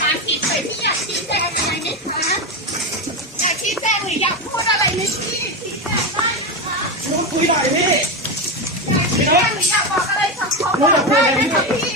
การคิดไปพี่อยากชี้แจงอะไรไหมคะอยากชี้แจงหรืออยากพูดอะไรไหมพี่ชี้แจงได้นะคะพูดคุยหน่อยพี่อยากชี้แจงหรืออยากบอกอะไรสังคมบอกได้ไหมคะพี่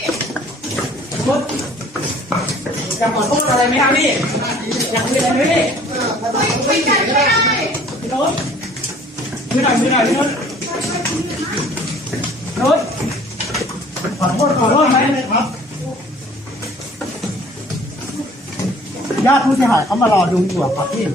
พูดอยากขอโทษอะไรไหมครับพี่อยากคุยอะไรไหมพี่คุยคุยกันไม่ได้พี่โน้ตคุยหน่อยคุยหน่อยพี่โน้ตโอโทษขอโทษไหมครับ ญาติผู้เสียหายเขามารอดูอยู่อะครับพี่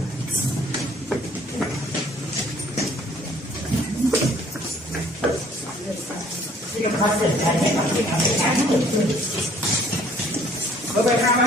รถไปข้างไหม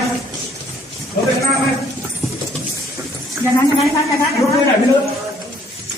รถไปข้างไหมอย่างนั้นอย่างนั้นอย่างนั้นรถคุยหน่อยพี่โน้ต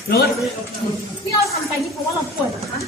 โน้ตที่เราทำไปนี่เพราะว่าเราป่วยเหรอคะ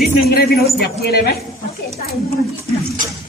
นิดนึงก็ได้พี่โน้ตอยากคุยอะไรไหมเราเสียใจ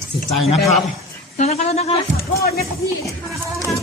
เสียใจนะครับนะคะนะคะขอโทษนะคะพี่นะคะนะคะ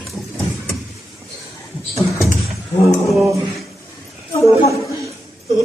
โอ้โหสุดสุ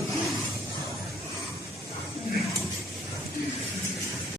ด